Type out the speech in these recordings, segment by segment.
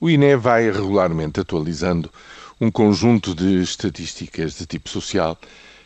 O INE vai regularmente atualizando um conjunto de estatísticas de tipo social,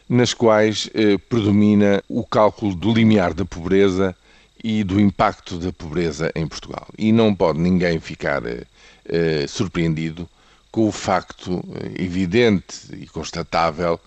nas quais eh, predomina o cálculo do limiar da pobreza e do impacto da pobreza em Portugal. E não pode ninguém ficar eh, eh surpreendido com o facto eh, evidente e constatável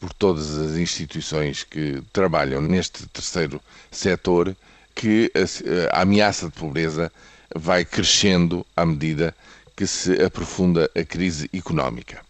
por todas as instituições que trabalham neste terceiro setor que a, a ameaça de pobreza vai crescendo à medida que se aprofunda a crise económica.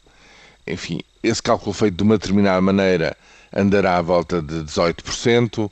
Enfim, esse cálculo feito de uma determinada maneira andará à volta de 18%,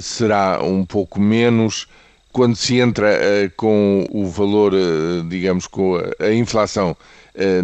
será um pouco menos quando se entra uh, com o valor, uh, digamos, com a, inflação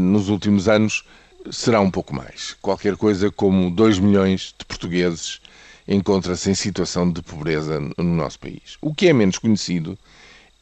nos últimos anos, será um pouco mais. Qualquer coisa como 2 milhões de portugueses encontra-se em situação de pobreza no nosso país. O que é menos conhecido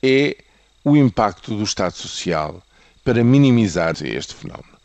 é o impacto do Estado Social para minimizar este fenómeno.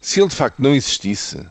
Se ele de facto não existisse,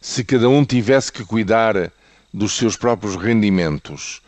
se cada um tivesse que cuidar dos seus próprios rendimentos,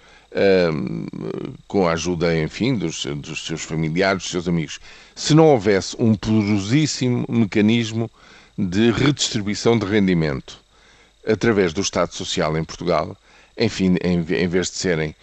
com a ajuda, enfim, dos, dos, seus familiares, dos seus amigos, se não houvesse um poderosíssimo mecanismo de redistribuição de rendimento através do Estado Social em Portugal, enfim, em, em vez de serem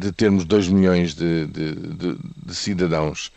de termos 2 milhões de, de, de, de cidadãos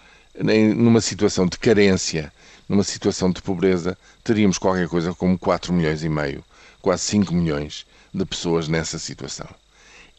numa situação de carência, numa situação de pobreza, teríamos qualquer coisa como 4 milhões e meio, quase 5 milhões de pessoas nessa situação.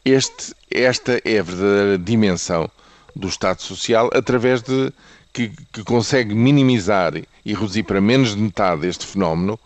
Este, esta é a verdadeira dimensão do Estado Social através de que, que consegue minimizar e reduzir para menos de metade este fenómeno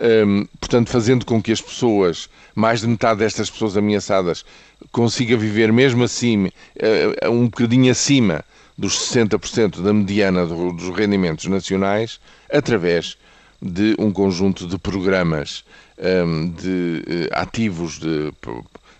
um, portanto, fazendo com que as pessoas, mais de metade destas pessoas ameaçadas, consiga viver mesmo assim, um bocadinho acima dos 60% da mediana do, dos rendimentos nacionais, através de um conjunto de programas um, de uh, ativos de,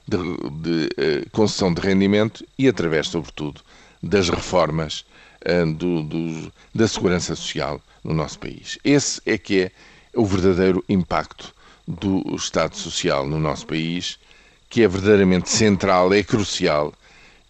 de, de concessão de rendimento e através, sobretudo, das reformas do, do, da segurança social no nosso país. Esse é que é o verdadeiro impacto do Estado Social no nosso país, que é verdadeiramente central, é crucial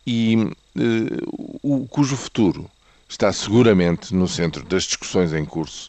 e uh, o, cujo futuro está seguramente no centro das discussões em curso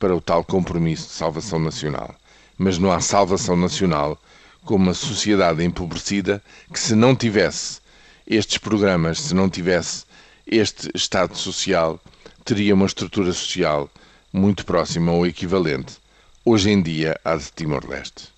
para o tal compromisso de salvação nacional. Mas não há salvação nacional como uma sociedade empobrecida que, se não tivesse estes programas, se não tivesse este Estado Social, teria uma estrutura social muito próxima ou equivalente hoje em dia à de Timor-Leste.